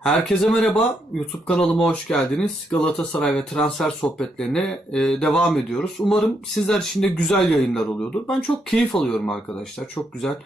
Herkese merhaba. YouTube kanalıma hoş geldiniz. Galatasaray ve transfer sohbetlerine e, devam ediyoruz. Umarım sizler için de güzel yayınlar oluyordur. Ben çok keyif alıyorum arkadaşlar. Çok güzel,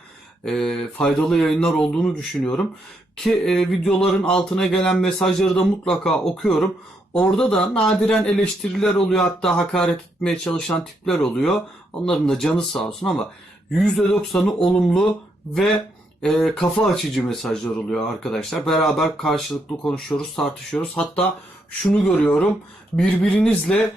e, faydalı yayınlar olduğunu düşünüyorum. Ki e, videoların altına gelen mesajları da mutlaka okuyorum. Orada da nadiren eleştiriler oluyor. Hatta hakaret etmeye çalışan tipler oluyor. Onların da canı sağ olsun ama %90'ı olumlu ve e, kafa açıcı mesajlar oluyor arkadaşlar. Beraber karşılıklı konuşuyoruz, tartışıyoruz. Hatta şunu görüyorum. Birbirinizle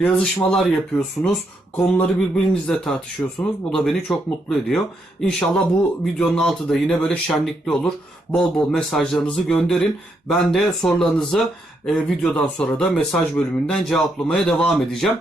yazışmalar yapıyorsunuz. Konuları birbirinizle tartışıyorsunuz. Bu da beni çok mutlu ediyor. İnşallah bu videonun altı da yine böyle şenlikli olur. Bol bol mesajlarınızı gönderin. Ben de sorularınızı e, videodan sonra da mesaj bölümünden cevaplamaya devam edeceğim.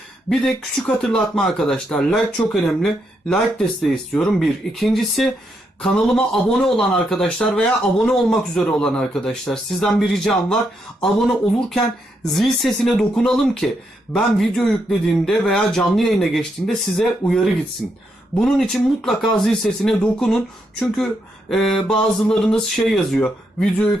Bir de küçük hatırlatma arkadaşlar. Like çok önemli. Like desteği istiyorum. Bir. İkincisi Kanalıma abone olan arkadaşlar veya abone olmak üzere olan arkadaşlar sizden bir ricam var. Abone olurken zil sesine dokunalım ki ben video yüklediğimde veya canlı yayına geçtiğimde size uyarı gitsin. Bunun için mutlaka zil sesine dokunun. Çünkü e, bazılarınız şey yazıyor. Videoyu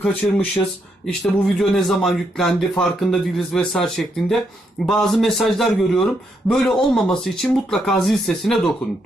kaçırmışız. İşte bu video ne zaman yüklendi farkında değiliz vesaire şeklinde bazı mesajlar görüyorum. Böyle olmaması için mutlaka zil sesine dokunun.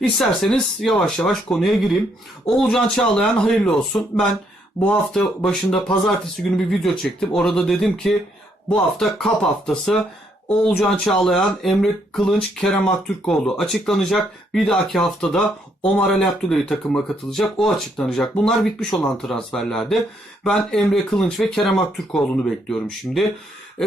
İsterseniz yavaş yavaş konuya gireyim. Oğulcan Çağlayan hayırlı olsun. Ben bu hafta başında pazartesi günü bir video çektim. Orada dedim ki bu hafta kap haftası. Oğulcan Çağlayan, Emre Kılınç, Kerem Aktürkoğlu açıklanacak. Bir dahaki haftada Omar Ali Abdullahi takıma katılacak. O açıklanacak. Bunlar bitmiş olan transferlerde. Ben Emre Kılınç ve Kerem Aktürkoğlu'nu bekliyorum şimdi. Ee,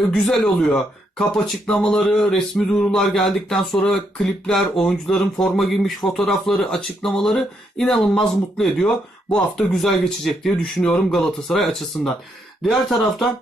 güzel oluyor. Kap açıklamaları, resmi duyurular geldikten sonra klipler, oyuncuların forma giymiş fotoğrafları, açıklamaları inanılmaz mutlu ediyor. Bu hafta güzel geçecek diye düşünüyorum Galatasaray açısından. Diğer taraftan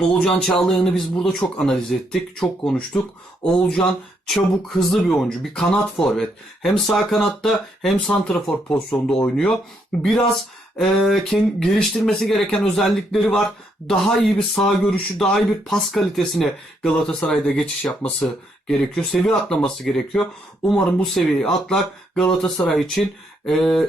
Oğulcan Çağlayan'ı biz burada çok analiz ettik, çok konuştuk. Oğulcan çabuk, hızlı bir oyuncu, bir kanat forvet. Hem sağ kanatta hem santrafor pozisyonda oynuyor. Biraz e, geliştirmesi gereken özellikleri var. Daha iyi bir sağ görüşü, daha iyi bir pas kalitesine Galatasaray'da geçiş yapması gerekiyor. Seviye atlaması gerekiyor. Umarım bu seviyeyi atlar. Galatasaray için e,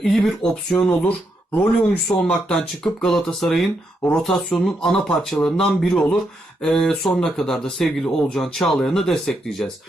iyi bir opsiyon olur rol oyuncusu olmaktan çıkıp Galatasaray'ın rotasyonunun ana parçalarından biri olur. E, sonuna kadar da sevgili Olcan Çağlayan'ı destekleyeceğiz.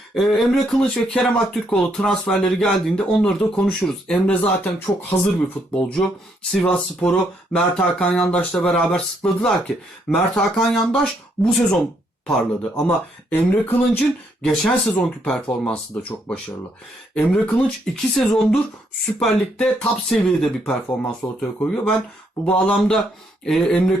E, Emre Kılıç ve Kerem Aktürkoğlu transferleri geldiğinde onları da konuşuruz. Emre zaten çok hazır bir futbolcu. Sivas Sporu Mert Hakan Yandaş'la beraber sıkladılar ki Mert Hakan Yandaş bu sezon parladı. Ama Emre Kılınç'ın geçen sezonki performansı da çok başarılı. Emre Kılınç iki sezondur Süper Lig'de top seviyede bir performans ortaya koyuyor. Ben bu bağlamda e, Emre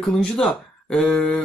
Kılınç'ı da e,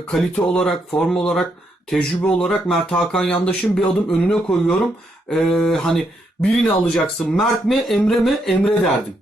kalite olarak, form olarak, tecrübe olarak Mert Hakan Yandaş'ın bir adım önüne koyuyorum. E, hani birini alacaksın. Mert mi, Emre mi? Emre derdim.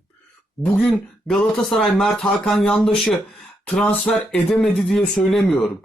Bugün Galatasaray Mert Hakan Yandaş'ı transfer edemedi diye söylemiyorum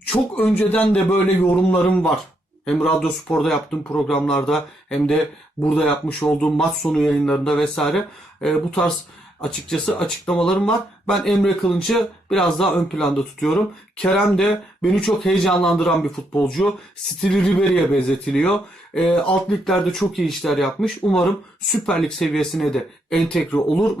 çok önceden de böyle yorumlarım var. Hem Radyo Spor'da yaptığım programlarda hem de burada yapmış olduğum maç sonu yayınlarında vesaire e, bu tarz açıkçası açıklamalarım var. Ben Emre Kılınç'ı biraz daha ön planda tutuyorum. Kerem de beni çok heyecanlandıran bir futbolcu. Stili Ribery'e benzetiliyor. E, alt liglerde çok iyi işler yapmış. Umarım Süper Lig seviyesine de entegre olur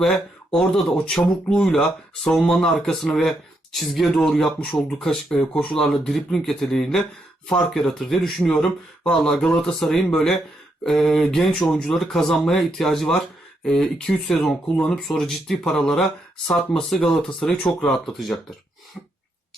ve orada da o çabukluğuyla savunmanın arkasına ve çizgiye doğru yapmış olduğu e, koşularla dripling yeteneğiyle fark yaratır diye düşünüyorum. Vallahi Galatasaray'ın böyle e, genç oyuncuları kazanmaya ihtiyacı var. 2-3 e, sezon kullanıp sonra ciddi paralara satması Galatasaray'ı çok rahatlatacaktır.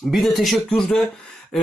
Bir de teşekkür de e,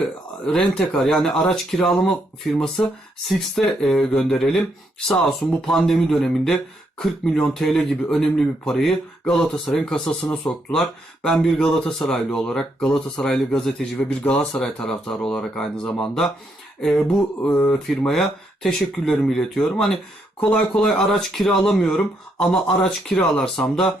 Rentekar yani araç kiralama firması Six'te e, gönderelim. Sağ olsun bu pandemi döneminde 40 milyon TL gibi önemli bir parayı Galatasaray'ın kasasına soktular. Ben bir Galatasaraylı olarak, Galatasaraylı gazeteci ve bir Galatasaray taraftarı olarak aynı zamanda e, bu e, firmaya teşekkürlerimi iletiyorum. Hani kolay kolay araç kiralamıyorum ama araç kiralarsam da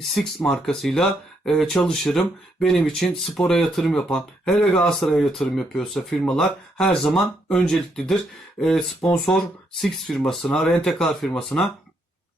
Six markasıyla e, çalışırım. Benim için spora yatırım yapan, hele Galatasaray'a yatırım yapıyorsa firmalar her zaman önceliklidir. E, sponsor Six firmasına, Rentekar firmasına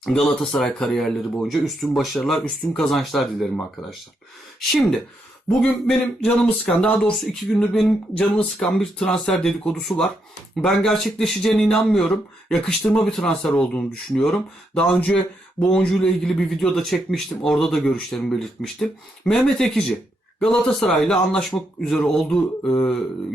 Galatasaray kariyerleri boyunca üstün başarılar, üstün kazançlar dilerim arkadaşlar. Şimdi bugün benim canımı sıkan, daha doğrusu iki gündür benim canımı sıkan bir transfer dedikodusu var. Ben gerçekleşeceğine inanmıyorum. Yakıştırma bir transfer olduğunu düşünüyorum. Daha önce bu oyuncuyla ilgili bir video da çekmiştim. Orada da görüşlerimi belirtmiştim. Mehmet Ekici. Galatasaray ile anlaşmak üzere olduğu e,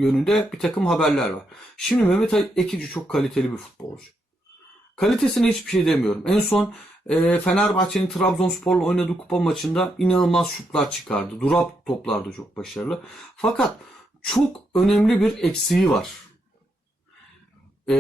yönünde bir takım haberler var. Şimdi Mehmet Ekici çok kaliteli bir futbolcu. Kalitesine hiçbir şey demiyorum. En son e, Fenerbahçe'nin Trabzonspor'la oynadığı kupa maçında inanılmaz şutlar çıkardı. Durap toplarda çok başarılı. Fakat çok önemli bir eksiği var. E,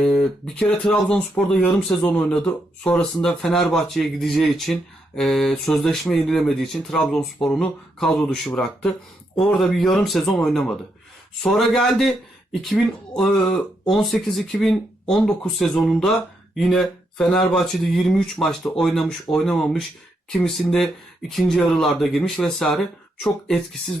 bir kere Trabzonspor'da yarım sezon oynadı. Sonrasında Fenerbahçe'ye gideceği için e, sözleşme yenilemediği için Trabzonspor onu kadro dışı bıraktı. Orada bir yarım sezon oynamadı. Sonra geldi 2018-2019 sezonunda yine Fenerbahçe'de 23 maçta oynamış oynamamış kimisinde ikinci yarılarda girmiş vesaire çok etkisiz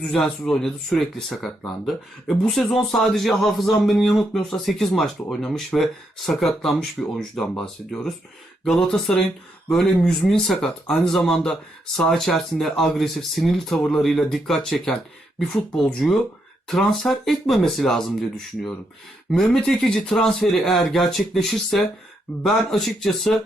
düzensiz oynadı sürekli sakatlandı. E, bu sezon sadece hafızam beni yanıltmıyorsa 8 maçta oynamış ve sakatlanmış bir oyuncudan bahsediyoruz. Galatasaray'ın böyle müzmin sakat aynı zamanda saha içerisinde agresif sinirli tavırlarıyla dikkat çeken bir futbolcuyu transfer etmemesi lazım diye düşünüyorum. Mehmet Ekici transferi eğer gerçekleşirse ben açıkçası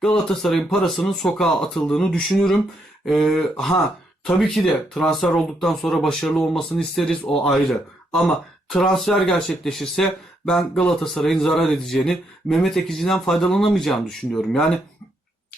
Galatasaray'ın parasının sokağa atıldığını düşünürüm. Ee, ha tabii ki de transfer olduktan sonra başarılı olmasını isteriz o ayrı. Ama transfer gerçekleşirse ben Galatasaray'ın zarar edeceğini, Mehmet Ekici'den faydalanamayacağını düşünüyorum. Yani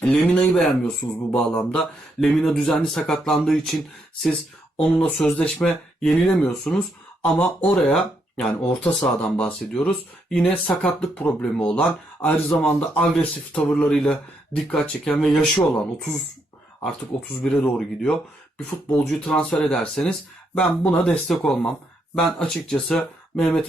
Lemina'yı beğenmiyorsunuz bu bağlamda. Lemina düzenli sakatlandığı için siz onunla sözleşme yenilemiyorsunuz. Ama oraya yani orta sahadan bahsediyoruz. Yine sakatlık problemi olan, aynı zamanda agresif tavırlarıyla dikkat çeken ve yaşı olan 30 artık 31'e doğru gidiyor. Bir futbolcuyu transfer ederseniz ben buna destek olmam. Ben açıkçası Mehmet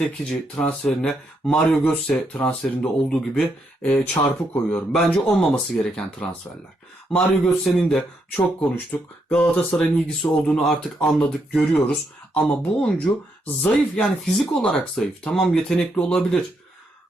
Ekici transferine Mario Götze transferinde olduğu gibi e, çarpı koyuyorum. Bence olmaması gereken transferler. Mario Götze'nin de çok konuştuk. Galatasaray'ın ilgisi olduğunu artık anladık, görüyoruz. Ama bu oyuncu zayıf yani fizik olarak zayıf. Tamam yetenekli olabilir.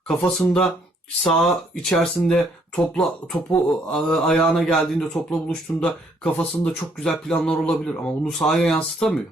Kafasında sağ içerisinde topla topu a- ayağına geldiğinde topla buluştuğunda kafasında çok güzel planlar olabilir ama bunu sahaya yansıtamıyor.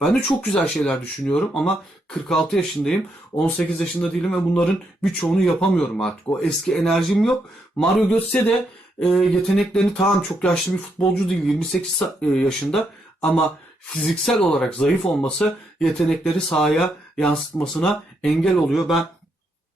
Ben de çok güzel şeyler düşünüyorum ama 46 yaşındayım. 18 yaşında değilim ve bunların birçoğunu yapamıyorum artık. O eski enerjim yok. Mario Götze de e, yeteneklerini tamam çok yaşlı bir futbolcu değil 28 sa- e, yaşında ama fiziksel olarak zayıf olması yetenekleri sahaya yansıtmasına engel oluyor. Ben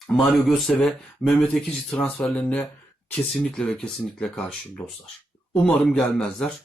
Mario Götze ve Mehmet Ekici transferlerine kesinlikle ve kesinlikle karşıyım dostlar. Umarım gelmezler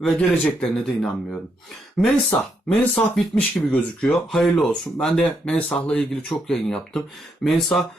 ve geleceklerine de inanmıyorum. Mensah. Mensah bitmiş gibi gözüküyor. Hayırlı olsun. Ben de Mensah'la ilgili çok yayın yaptım. Mensah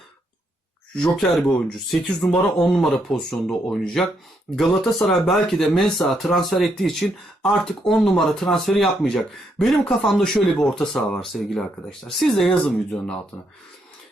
Joker bir oyuncu. 8 numara 10 numara pozisyonda oynayacak. Galatasaray belki de Mensah'ı transfer ettiği için artık 10 numara transferi yapmayacak. Benim kafamda şöyle bir orta saha var sevgili arkadaşlar. Siz de yazın videonun altına.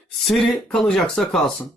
Seri kalacaksa kalsın.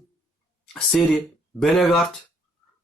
Seri, Belegard,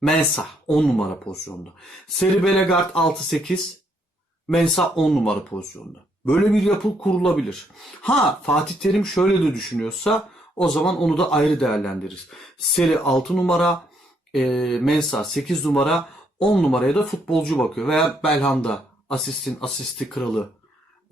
Mensah 10 numara pozisyonda. Seri Belegard 6-8, Mensah 10 numara pozisyonda. Böyle bir yapı kurulabilir. Ha Fatih Terim şöyle de düşünüyorsa o zaman onu da ayrı değerlendiririz. Seri 6 numara, e, Mensah 8 numara, 10 numaraya da futbolcu bakıyor. Veya Belhanda asistin asisti kralı,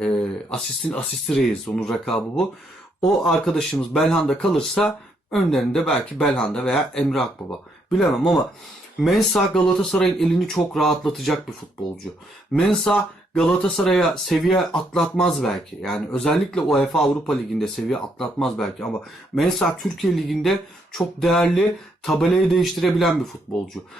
e, asistin asisti reis onun rakabı bu. O arkadaşımız Belhanda kalırsa önlerinde belki Belhanda veya Emre Akbaba. Bilemem ama Mensah Galatasaray'ın elini çok rahatlatacak bir futbolcu. Mensah Galatasaray'a seviye atlatmaz belki. Yani özellikle UEFA Avrupa Ligi'nde seviye atlatmaz belki ama Mensah Türkiye Ligi'nde çok değerli tabelayı değiştirebilen bir futbolcu.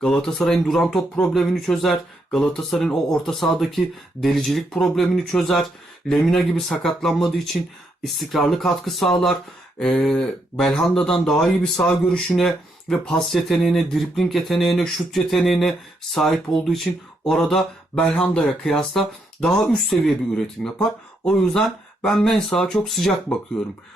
Galatasaray'ın duran top problemini çözer. Galatasaray'ın o orta sahadaki delicilik problemini çözer. Lemina gibi sakatlanmadığı için istikrarlı katkı sağlar. Ee, Belhanda'dan daha iyi bir sağ görüşüne ve pas yeteneğine, dribling yeteneğine, şut yeteneğine sahip olduğu için orada Belhanda'ya kıyasla daha üst seviye bir üretim yapar. O yüzden ben Mensah'a çok sıcak bakıyorum.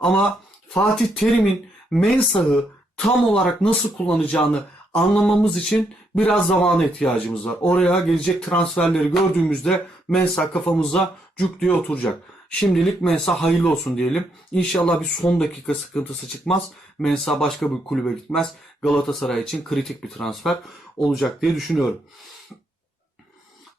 Ama Fatih Terim'in Mensah'ı tam olarak nasıl kullanacağını anlamamız için biraz zamana ihtiyacımız var. Oraya gelecek transferleri gördüğümüzde Mensah kafamıza cuk diye oturacak. Şimdilik Mensah hayırlı olsun diyelim. İnşallah bir son dakika sıkıntısı çıkmaz. Mensah başka bir kulübe gitmez. Galatasaray için kritik bir transfer olacak diye düşünüyorum.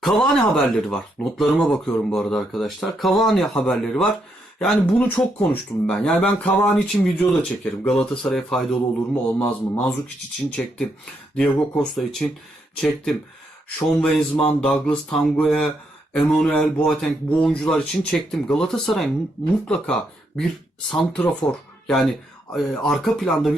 Cavani haberleri var. Notlarıma bakıyorum bu arada arkadaşlar. Cavani haberleri var. Yani bunu çok konuştum ben. Yani ben Cavani için video da çekerim. Galatasaray'a faydalı olur mu olmaz mı? Mandzukic için çektim. Diego Costa için çektim. Sean Weizmann, Douglas Tangu'ya, Emmanuel Boateng bu oyuncular için çektim. Galatasaray mu- mutlaka bir santrafor yani e, arka planda bir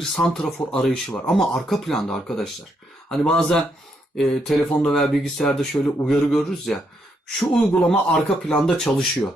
santrafor arayışı var. Ama arka planda arkadaşlar. Hani bazen e, telefonda veya bilgisayarda şöyle uyarı görürüz ya. Şu uygulama arka planda çalışıyor.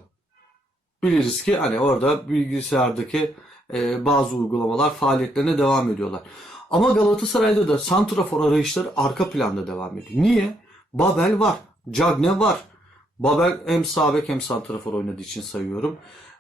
Biliriz ki hani orada bilgisayardaki e, bazı uygulamalar faaliyetlerine devam ediyorlar. Ama Galatasaray'da da santrafor arayışları arka planda devam ediyor. Niye? Babel var. Cagne var. Babel hem sağ bek hem santrafor oynadığı için sayıyorum.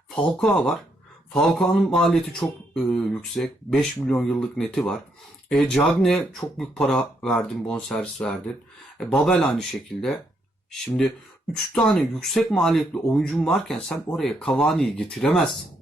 Falcao var. Falcao'nun maliyeti çok e, yüksek. 5 milyon yıllık neti var. E, Cagne çok büyük para verdin, bonservis verdin. E, Babel aynı şekilde. Şimdi 3 tane yüksek maliyetli oyuncun varken sen oraya Cavani'yi getiremezsin.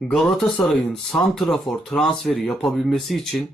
Galatasaray'ın santrafor transferi yapabilmesi için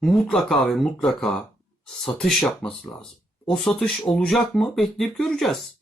mutlaka ve mutlaka satış yapması lazım. O satış olacak mı? Bekleyip göreceğiz.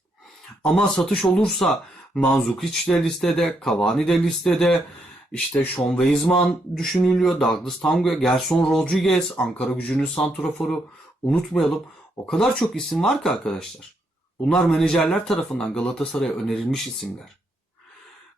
Ama satış olursa Mandzukic de listede, Cavani de listede, işte Sean Weizman düşünülüyor, Douglas Tango, Gerson Rodriguez, Ankara gücünün santraforu. Unutmayalım. O kadar çok isim var ki arkadaşlar. Bunlar menajerler tarafından Galatasaray'a önerilmiş isimler.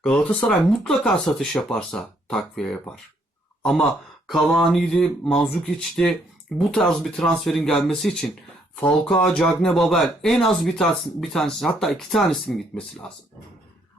Galatasaray mutlaka satış yaparsa takviye yapar. Ama Cavani'di, Manzukic'ti bu tarz bir transferin gelmesi için Falcao, Cagne, Babel en az bir tanesi, bir tanesi hatta iki tanesinin gitmesi lazım.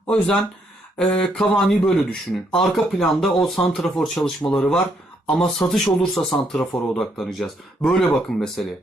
O yüzden e, Cavani'yi böyle düşünün. Arka planda o santrafor çalışmaları var ama satış olursa santrafora odaklanacağız. Böyle bakın meseleye.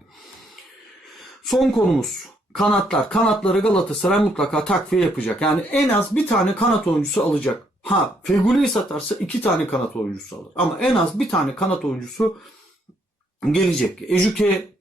Son konumuz kanatlar. Kanatları Galatasaray mutlaka takviye yapacak. Yani en az bir tane kanat oyuncusu alacak. Ha Feguli'yi satarsa iki tane kanat oyuncusu alır. Ama en az bir tane kanat oyuncusu gelecek. Ejüke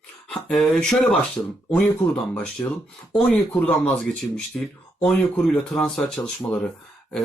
e, şöyle başlayalım. Onyekuru'dan başlayalım. Onyekuru'dan vazgeçilmiş değil. Onyekuru'yla transfer çalışmaları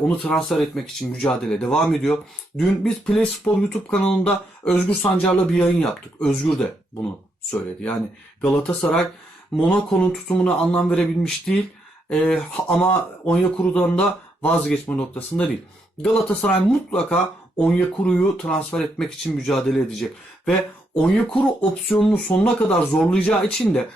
onu transfer etmek için mücadele devam ediyor. Dün biz Play Spor YouTube kanalında Özgür Sancar'la bir yayın yaptık. Özgür de bunu söyledi. Yani Galatasaray Monaco'nun tutumuna anlam verebilmiş değil. E, ama Onyekuru'dan da vazgeçme noktasında değil. Galatasaray mutlaka Onyekuru'yu transfer etmek için mücadele edecek. Ve Onyekuru opsiyonunu sonuna kadar zorlayacağı için de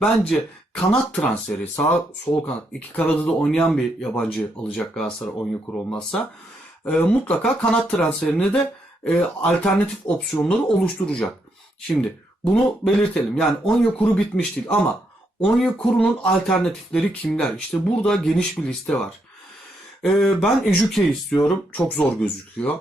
bence kanat transferi sağ sol kanat iki kanadı da oynayan bir yabancı alacak Galatasaray Onyekuru olmazsa e, mutlaka kanat transferine de e, alternatif opsiyonları oluşturacak. Şimdi bunu belirtelim. Yani Onyekuru bitmiş değil ama Onyekuru'nun alternatifleri kimler? İşte burada geniş bir liste var. E, ben Ejüke istiyorum. Çok zor gözüküyor.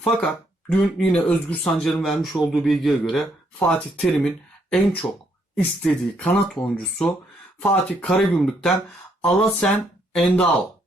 Fakat dün yine Özgür Sancar'ın vermiş olduğu bilgiye göre Fatih Terim'in en çok istediği kanat oyuncusu Fatih Karagümrük'ten Alasen Endao.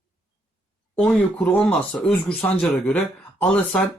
Onyekuru olmazsa Özgür Sancar'a göre Alasen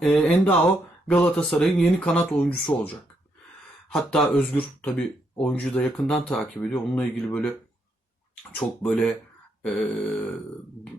e, Endao Galatasaray'ın yeni kanat oyuncusu olacak. Hatta Özgür tabi oyuncuyu da yakından takip ediyor. Onunla ilgili böyle çok böyle e,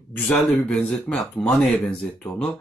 güzel de bir benzetme yaptı. Mane'ye benzetti onu.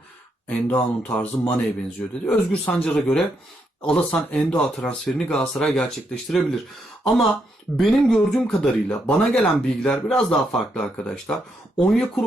Endao'nun tarzı Mane'ye benziyor dedi. Özgür Sancar'a göre Alasan Endao transferini Galatasaray gerçekleştirebilir. Ama benim gördüğüm kadarıyla bana gelen bilgiler biraz daha farklı arkadaşlar. Onyekuru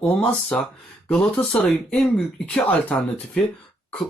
olmazsa Galatasaray'ın en büyük iki alternatifi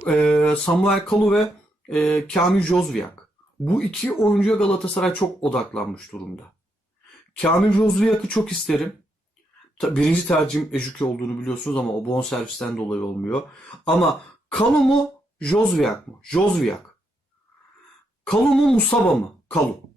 e, Samuel Kalu ve e, Kamil Jozviak. Bu iki oyuncuya Galatasaray çok odaklanmış durumda. Kamil Jozviak'ı çok isterim. Birinci tercihim Ejüke olduğunu biliyorsunuz ama o bonservisten dolayı olmuyor. Ama Kalu mu Jozviak mı? Jozviak. Kalu mu Musaba mı? Kalu.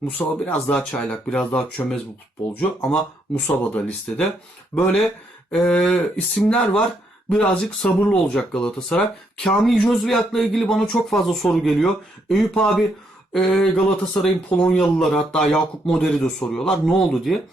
Musaba biraz daha çaylak, biraz daha çömez bir futbolcu ama Musaba da listede. Böyle e, isimler var. Birazcık sabırlı olacak Galatasaray. Kamil Jozviak'la ilgili bana çok fazla soru geliyor. Eyüp abi e, Galatasaray'ın Polonyalıları hatta Yakup Moder'i de soruyorlar. Ne oldu diye.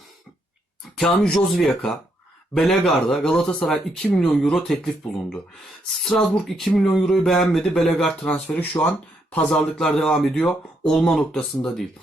Kamil Jozviak'a Belegar'da Galatasaray 2 milyon euro teklif bulundu. Strasbourg 2 milyon euroyu beğenmedi. Belegar transferi şu an pazarlıklar devam ediyor. Olma noktasında değil.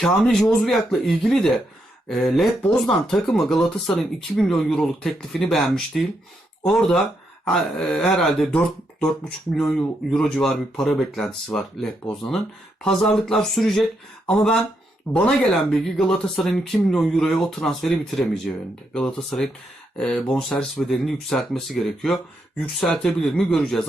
Kamil Jozviak'la ilgili de e, Lev Bozdan takımı Galatasaray'ın 2 milyon euroluk teklifini beğenmiş değil. Orada ha, e, herhalde 4 4,5 milyon euro civarı bir para beklentisi var Lev Poznan'ın. Pazarlıklar sürecek ama ben bana gelen bilgi Galatasaray'ın 2 milyon euroya o transferi bitiremeyeceği yönünde. Galatasaray'ın e, bonservis bedelini yükseltmesi gerekiyor. Yükseltebilir mi göreceğiz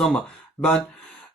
ama ben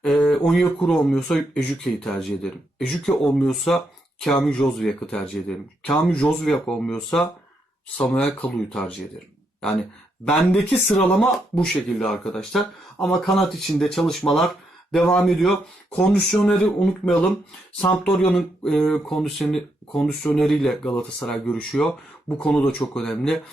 e, Onyekuru olmuyorsa Ejüke'yi tercih ederim. Ejüke olmuyorsa Kamil Jozviak'ı tercih ederim. Kamil Jozviak olmuyorsa Samuel Kalu'yu tercih ederim. Yani bendeki sıralama bu şekilde arkadaşlar. Ama kanat içinde çalışmalar devam ediyor. Kondisyoneri unutmayalım. Sampdoria'nın e, kondisyonu, kondisyoneriyle Galatasaray görüşüyor. Bu konu da çok önemli.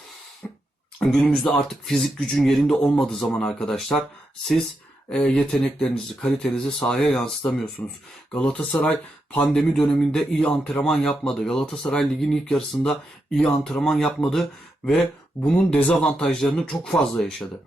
Günümüzde artık fizik gücün yerinde olmadığı zaman arkadaşlar siz e, yeteneklerinizi, kalitenizi sahaya yansıtamıyorsunuz. Galatasaray pandemi döneminde iyi antrenman yapmadı. Galatasaray ligin ilk yarısında iyi antrenman yapmadı ve bunun dezavantajlarını çok fazla yaşadı.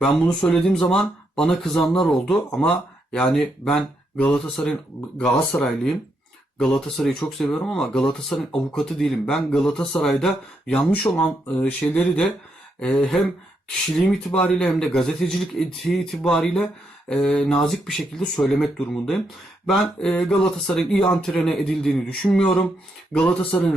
Ben bunu söylediğim zaman bana kızanlar oldu ama yani ben Galatasaray'ın Galatasaraylıyım. Galatasaray'ı çok seviyorum ama Galatasaray'ın avukatı değilim. Ben Galatasaray'da yanlış olan e, şeyleri de e, hem kişiliğim itibariyle hem de gazetecilik etiği itibariyle e, nazik bir şekilde söylemek durumundayım. Ben e, Galatasaray'ın iyi antrene edildiğini düşünmüyorum. Galatasaray'ın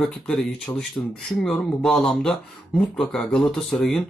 rakiplere iyi çalıştığını düşünmüyorum. Bu bağlamda mutlaka Galatasaray'ın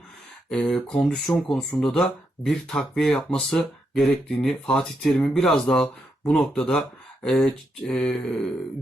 e, kondisyon konusunda da bir takviye yapması gerektiğini, Fatih Terim'in biraz daha bu noktada e, e,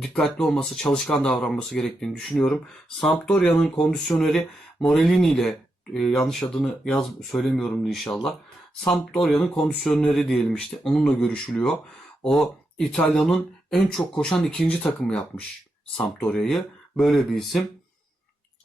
dikkatli olması, çalışkan davranması gerektiğini düşünüyorum. Sampdoria'nın kondisyoneri Morellini ile e, yanlış adını yaz söylemiyorum inşallah. Sampdoria'nın kondisyoneri diyelim işte. Onunla görüşülüyor. O İtalya'nın en çok koşan ikinci takımı yapmış Sampdoria'yı. Böyle bir isim.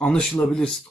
Anlaşılabilir,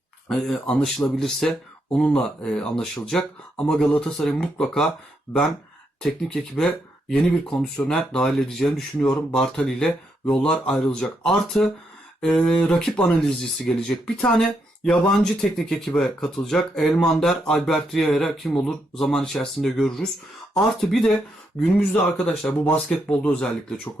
e, anlaşılabilirse onunla e, anlaşılacak. Ama Galatasaray mutlaka ben teknik ekibe yeni bir kondisyoner dahil edeceğini düşünüyorum. Bartali ile yollar ayrılacak. Artı e, rakip analizcisi gelecek. Bir tane yabancı teknik ekibe katılacak. Elmander, Albert Riera kim olur zaman içerisinde görürüz. Artı bir de günümüzde arkadaşlar bu basketbolda özellikle çok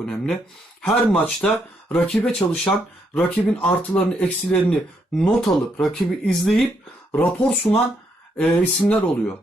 önemli. Her maçta rakibe çalışan, rakibin artılarını, eksilerini not alıp, rakibi izleyip rapor sunan e, isimler oluyor.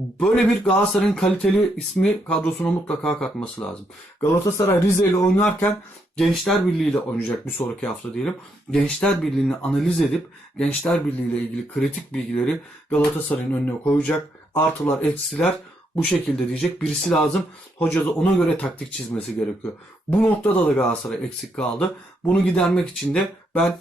Böyle bir Galatasaray'ın kaliteli ismi kadrosuna mutlaka katması lazım. Galatasaray Rize ile oynarken Gençler Birliği ile oynayacak bir sonraki hafta diyelim. Gençler Birliği'ni analiz edip Gençler Birliği ile ilgili kritik bilgileri Galatasaray'ın önüne koyacak. Artılar, eksiler bu şekilde diyecek birisi lazım. Hoca da ona göre taktik çizmesi gerekiyor. Bu noktada da Galatasaray eksik kaldı. Bunu gidermek için de ben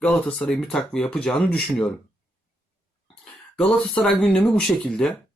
Galatasaray'ın bir takviye yapacağını düşünüyorum. Galatasaray gündemi bu şekilde.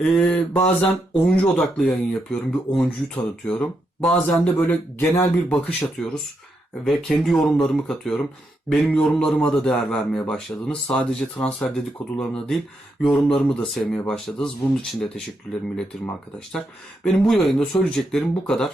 Ee, bazen oyuncu odaklı yayın yapıyorum. Bir oyuncuyu tanıtıyorum. Bazen de böyle genel bir bakış atıyoruz. Ve kendi yorumlarımı katıyorum. Benim yorumlarıma da değer vermeye başladınız. Sadece transfer dedikodularına değil, yorumlarımı da sevmeye başladınız. Bunun için de teşekkürlerimi iletirim arkadaşlar. Benim bu yayında söyleyeceklerim bu kadar.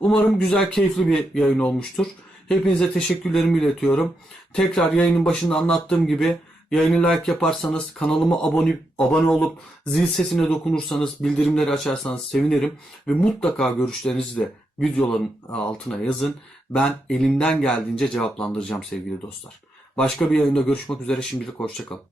Umarım güzel, keyifli bir yayın olmuştur. Hepinize teşekkürlerimi iletiyorum. Tekrar yayının başında anlattığım gibi Yayını like yaparsanız, kanalıma abone, abone olup zil sesine dokunursanız, bildirimleri açarsanız sevinirim. Ve mutlaka görüşlerinizi de videoların altına yazın. Ben elimden geldiğince cevaplandıracağım sevgili dostlar. Başka bir yayında görüşmek üzere şimdilik hoşçakalın.